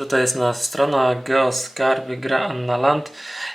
Tutaj jest na strona Geoskarby gra Anna Land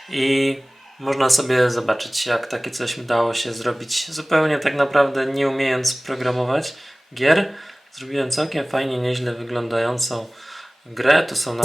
i można sobie zobaczyć jak takie coś dało się zrobić zupełnie tak naprawdę nie umiejąc programować gier. Zrobiłem całkiem fajnie, nieźle wyglądającą grę. To są na...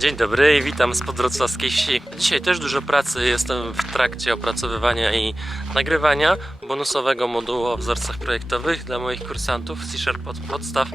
Dzień dobry i witam z podwrocławskiej wsi. Dzisiaj też dużo pracy, jestem w trakcie opracowywania i nagrywania bonusowego modułu o wzorcach projektowych dla moich kursantów C-Sharp od podstaw.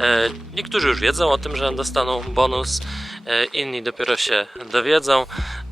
E, Niektórzy już wiedzą o tym, że dostaną bonus, e, inni dopiero się dowiedzą,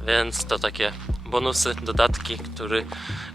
więc to takie bonusy, dodatki, który,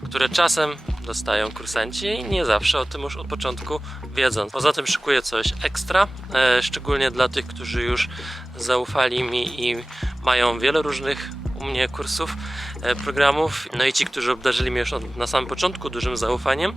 które czasem dostają kursanci i nie zawsze o tym już od początku wiedzą. Poza tym szykuję coś ekstra, e, szczególnie dla tych, którzy już zaufali mi i mają wiele różnych u mnie kursów, e, programów. No i ci, którzy obdarzyli mnie już na samym początku dużym zaufaniem,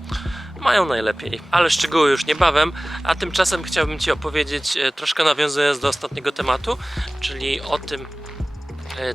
mają najlepiej. Ale szczegóły już niebawem, a tymczasem chciałbym Ci opowiedzieć, e, troszkę nawiązując do ostatniego tematu, czyli o tym,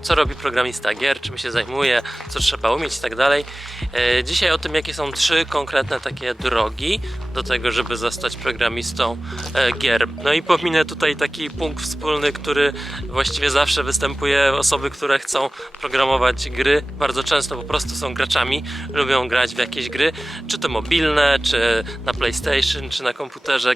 co robi programista gier, czym się zajmuje, co trzeba umieć i tak dalej. E, Dzisiaj o tym, jakie są trzy konkretne takie drogi do tego, żeby zostać programistą e, gier. No i pominę tutaj taki punkt wspólny, który właściwie zawsze występuje. Osoby, które chcą programować gry, bardzo często po prostu są graczami, lubią grać w jakieś gry, czy to mobilne, czy na PlayStation, czy na komputerze,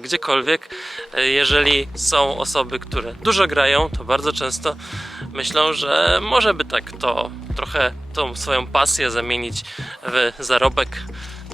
gdziekolwiek. E, Jeżeli są osoby, które dużo grają, to bardzo często myślą, że może by tak to trochę tą swoją pasję zamienić w zarobek,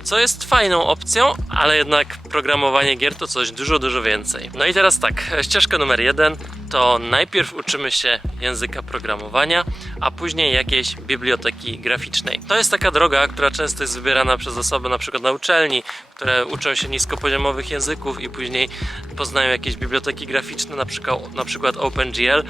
co jest fajną opcją, ale jednak programowanie gier to coś dużo, dużo więcej. No i teraz tak, ścieżka numer jeden to najpierw uczymy się języka programowania, a później jakiejś biblioteki graficznej. To jest taka droga, która często jest wybierana przez osoby na przykład na uczelni, które uczą się niskopoziomowych języków i później poznają jakieś biblioteki graficzne, na przykład, na przykład OpenGL.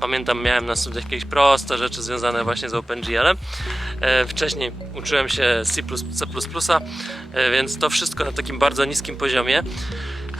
Pamiętam, miałem na studiach jakieś proste rzeczy związane właśnie z OpenGL-em. E, Wcześniej uczyłem się C++, więc to wszystko na takim bardzo niskim poziomie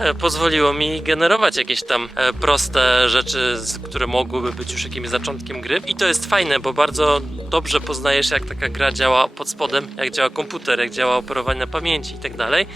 e, pozwoliło mi generować jakieś tam e, proste rzeczy, które mogłyby być już jakimś zaczątkiem gry. I to jest fajne, bo bardzo dobrze poznajesz, jak taka gra działa pod spodem, jak działa komputer, jak działa operowanie na pamięci i tak dalej,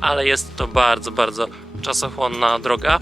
ale jest to bardzo, bardzo czasochłonna droga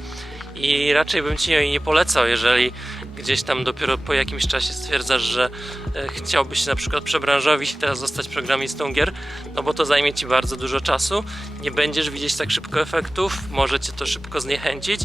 i raczej bym ci jej nie polecał, jeżeli gdzieś tam dopiero po jakimś czasie stwierdzasz, że e, chciałbyś na przykład przebranżowić i teraz zostać programistą gier, no bo to zajmie ci bardzo dużo czasu, nie będziesz widzieć tak szybko efektów, może cię to szybko zniechęcić,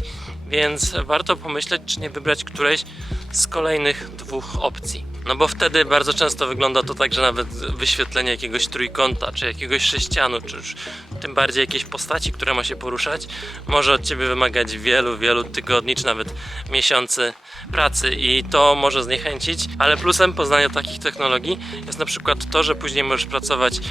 więc warto pomyśleć, czy nie wybrać którejś z kolejnych dwóch opcji. No bo wtedy bardzo często wygląda to tak, że nawet wyświetlenie jakiegoś trójkąta, czy jakiegoś sześcianu, czy już tym bardziej jakiejś postaci, która ma się poruszać, może od ciebie wymagać wielu, wielu tygodni, czy nawet miesięcy pracy i to może zniechęcić, ale plusem poznania takich technologii jest na przykład to, że później możesz pracować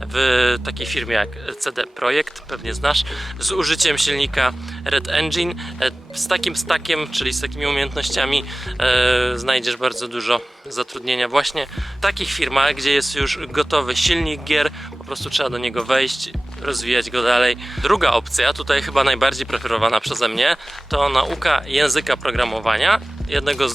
w takiej firmie jak CD Projekt, pewnie znasz, z użyciem silnika Red Engine. E, Z takim stackiem, czyli z takimi umiejętnościami e, znajdziesz bardzo dużo zatrudnienia właśnie w takich firmach, gdzie jest już gotowy silnik gier, po prostu trzeba do niego wejść, rozwijać go dalej. Druga opcja, tutaj chyba najbardziej preferowana przeze mnie, to nauka języka programowania, jednego z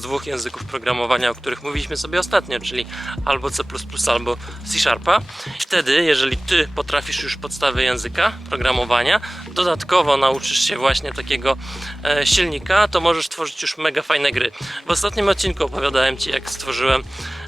dwóch języków programowania, o których mówiliśmy sobie ostatnio, czyli albo C++ albo C Sharpa. Wtedy, jeżeli ty potrafisz już podstawy języka programowania, dodatkowo nauczysz się właśnie takiego e, silnika, to możesz tworzyć już mega fajne gry. W ostatnim odcinku opowiadałem ci, jak stworzyłem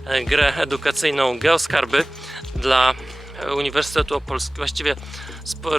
e, grę edukacyjną Geoskarby dla Uniwersytetu Opolskiego, właściwie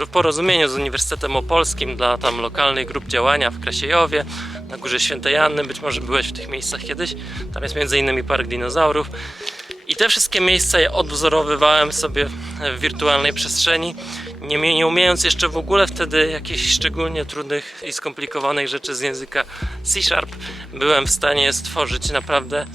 w porozumieniu z Uniwersytetem Opolskim dla tam lokalnych grup działania w Krasiejowie, na Górze Świętej Anny, być może byłeś w tych miejscach kiedyś, tam jest innymi Park Dinozaurów. I te wszystkie miejsca je odwzorowywałem sobie w wirtualnej przestrzeni, nie, nie umiejąc jeszcze w ogóle wtedy jakichś szczególnie trudnych i skomplikowanych rzeczy z języka C Sharp, byłem w stanie stworzyć naprawdę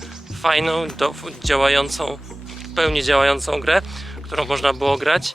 fajną, do, działającą, w pełni działającą grę, którą można było grać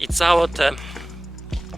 i całe te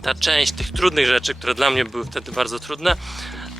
ta część tych trudnych rzeczy, które dla mnie były wtedy bardzo trudne,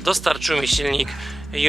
dostarczył mi silnik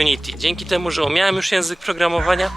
Unity. Dzięki temu, że umiałem już język programowania,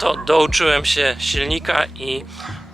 to douczyłem się silnika i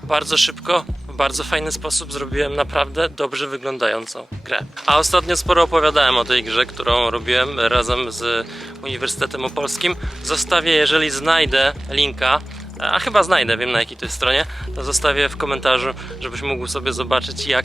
bardzo szybko, w bardzo fajny sposób zrobiłem naprawdę dobrze wyglądającą grę. A ostatnio sporo opowiadałem o tej grze, którą robiłem razem z Uniwersytetem Opolskim. Zostawię, jeżeli znajdę linka a chyba znajdę, wiem na jakiej to jest stronie, to zostawię w komentarzu, żebyś mógł sobie zobaczyć jak,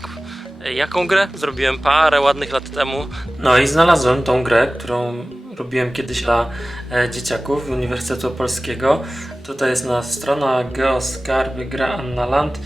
jaką grę zrobiłem parę ładnych lat temu. No i znalazłem tą grę, którą robiłem kiedyś dla e, dzieciaków Uniwersytetu Polskiego. Tutaj jest na strona Geoskarby gra Anna Land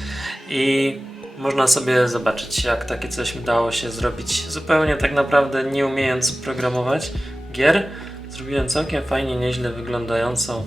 i można sobie zobaczyć jak takie coś dało się zrobić zupełnie tak naprawdę nie umiejąc programować gier. Zrobiłem całkiem fajnie, nieźle wyglądającą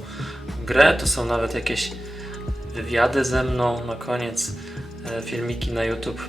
grę. To są nawet jakieś wywiady ze mną na koniec, e, filmiki na YouTube.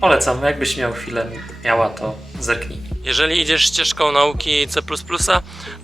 Polecam, jakbyś miał chwilę, miała to zerknij. Jeżeli idziesz ścieżką nauki C++,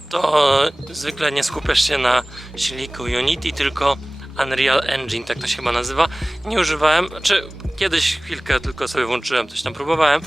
to zwykle nie skupiasz się na silniku Unity, tylko Unreal Engine, tak to się chyba nazywa. Nie używałem, czy kiedyś chwilkę tylko sobie włączyłem, coś tam próbowałem,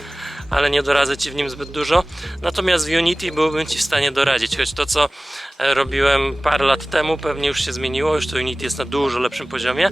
ale nie doradzę Ci w nim zbyt dużo. Natomiast w Unity byłbym Ci w stanie doradzić, choć to co e, robiłem parę lat temu pewnie już się zmieniło, już to Unity jest na dużo lepszym poziomie,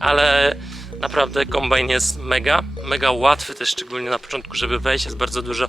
ale naprawdę kombajn jest mega, mega łatwy też szczególnie na początku, żeby wejść, jest bardzo dużo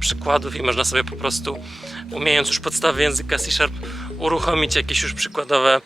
przykładów i można sobie po prostu umiejąc już podstawy języka C Sharp uruchomić jakieś już przykładowe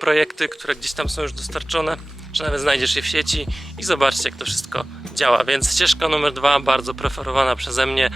projekty, które gdzieś tam są już dostarczone, czy nawet znajdziesz je w sieci i zobaczcie jak to wszystko działa, więc ścieżka numer dwa bardzo preferowana przeze mnie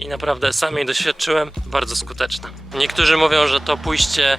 i naprawdę sam jej doświadczyłem, bardzo skuteczna. Niektórzy mówią, że to pójście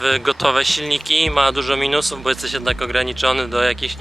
w gotowe silniki ma dużo minusów, bo jesteś jednak ograniczony do jakichś e,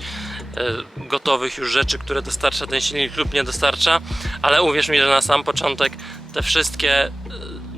gotowych już rzeczy, które dostarcza ten silnik lub nie dostarcza, ale uwierz mi, że na sam początek te wszystkie e,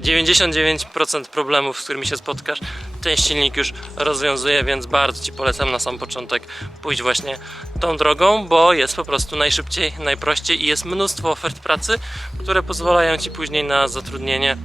99% problemów, z którymi się spotkasz, ten silnik już rozwiązuje, więc bardzo Ci polecam na sam początek pójść właśnie tą drogą, bo jest po prostu najszybciej, najprościej i jest mnóstwo ofert pracy, które pozwalają Ci później na zatrudnienie,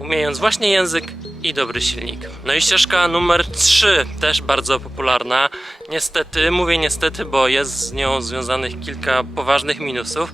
umiejąc właśnie język i dobry silnik. No i ścieżka numer 3, też bardzo popularna. Niestety, mówię niestety, bo jest z nią związanych kilka poważnych minusów,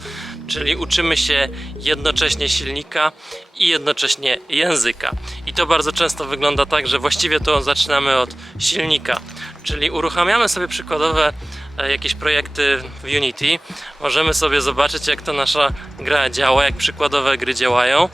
czyli uczymy się jednocześnie silnika i jednocześnie języka. I to bardzo często wygląda tak, że właściwie to zaczynamy od silnika, czyli uruchamiamy sobie przykładowe e, jakieś projekty w Unity. Możemy sobie zobaczyć, jak to nasza gra działa, jak przykładowe gry działają,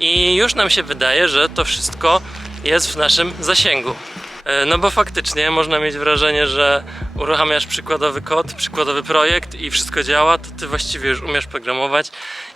i już nam się wydaje, że to wszystko jest w naszym zasięgu. E, No bo faktycznie można mieć wrażenie, że uruchamiasz przykładowy kod, przykładowy projekt i wszystko działa, to ty właściwie już umiesz programować.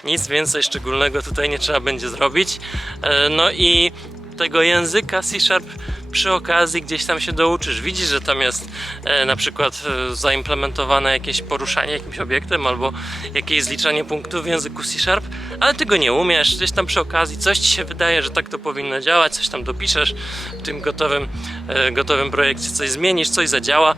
Nic więcej szczególnego tutaj nie trzeba będzie zrobić. E, No i tego języka C Sharp przy okazji gdzieś tam się douczysz. Widzisz, że tam jest e, na przykład e, zaimplementowane jakieś poruszanie jakimś obiektem albo jakieś zliczanie punktów w języku C Sharp, ale ty go nie umiesz. Gdzieś tam przy okazji coś ci się wydaje, że tak to powinno działać, coś tam dopiszesz w tym gotowym, e, gotowym projekcie, coś zmienisz, coś zadziała.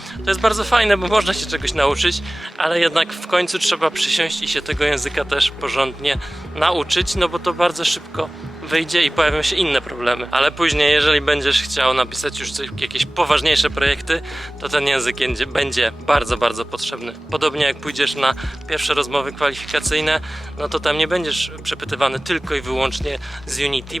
To jest bardzo fajne, bo można się czegoś nauczyć, ale jednak w końcu trzeba przysiąść i się tego języka też porządnie nauczyć, no bo to bardzo szybko wyjdzie i pojawią się inne problemy. Ale później, jeżeli będziesz chciał napisać już coś, jakieś poważniejsze projekty, to ten język będzie, bardzo, bardzo potrzebny. Podobnie jak pójdziesz na pierwsze rozmowy kwalifikacyjne, no to tam nie będziesz przepytywany tylko i wyłącznie z Unity,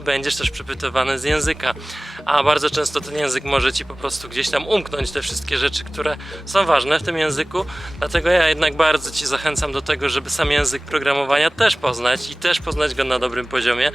będziesz też przepytywany z języka. A bardzo często ten język może ci po prostu gdzieś tam umknąć te wszystkie rzeczy, które są ważne w tym języku. Dlatego ja jednak bardzo ci zachęcam do tego, żeby sam język programowania też poznać i też poznać go na dobrym poziomie,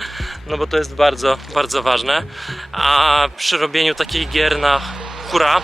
no bo to jest bardzo, bardzo ważne. A przy robieniu takich gier na hura,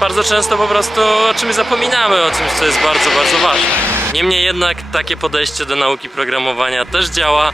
bardzo często po prostu o czymś zapominamy, o czymś, co jest bardzo, bardzo ważne. Niemniej jednak takie podejście do nauki programowania też działa.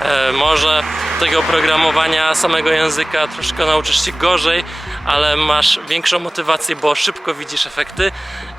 E, może tego programowania samego języka troszkę nauczysz się gorzej, ale masz większą motywację, bo szybko widzisz efekty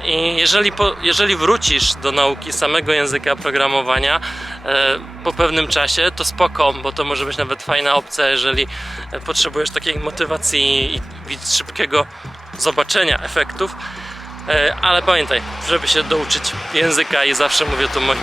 i jeżeli, po, jeżeli wrócisz do nauki samego języka programowania e, po pewnym czasie, to spoko, bo to może być nawet fajna opcja, jeżeli potrzebujesz takiej motywacji i szybkiego zobaczenia efektów. E, Ale pamiętaj, żeby się douczyć języka i zawsze mówię to moim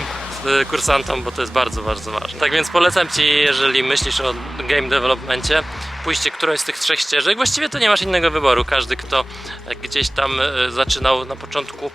kursantom, bo to jest bardzo, bardzo ważne. Tak więc polecam Ci, jeżeli myślisz o game developmencie, pójście którąś z tych trzech ścieżek. Właściwie to nie masz innego wyboru. Każdy, kto e, gdzieś tam e, zaczynał na początku,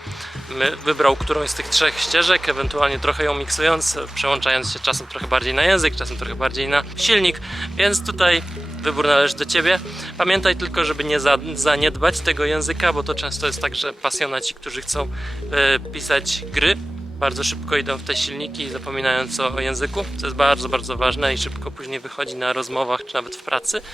wybrał którąś z tych trzech ścieżek, ewentualnie trochę ją miksując, przełączając się czasem trochę bardziej na język, czasem trochę bardziej na silnik, więc tutaj wybór należy do Ciebie. Pamiętaj tylko, żeby nie za, zaniedbać tego języka, bo to często jest tak, że pasjonaci, którzy chcą e, pisać gry, bardzo szybko idą w te silniki, zapominając o języku, co jest bardzo, bardzo ważne i szybko później wychodzi na rozmowach czy nawet w pracy.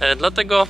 E, dlatego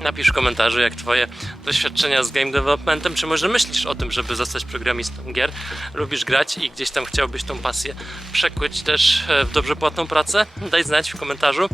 Napisz w komentarzu, jak Twoje doświadczenia z game developmentem, czy może myślisz o tym, żeby zostać programistą gier, lubisz grać i gdzieś tam chciałbyś tą pasję przekuć też e, w dobrze płatną pracę? Daj znać w komentarzu.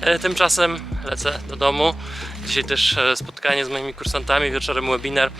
E, Tymczasem lecę do domu. Dzisiaj też spotkanie z moimi kursantami, wieczorem webinar.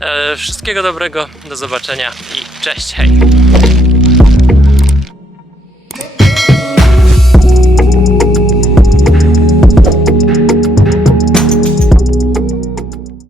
E, Wszystkiego dobrego, do zobaczenia i cześć, hej!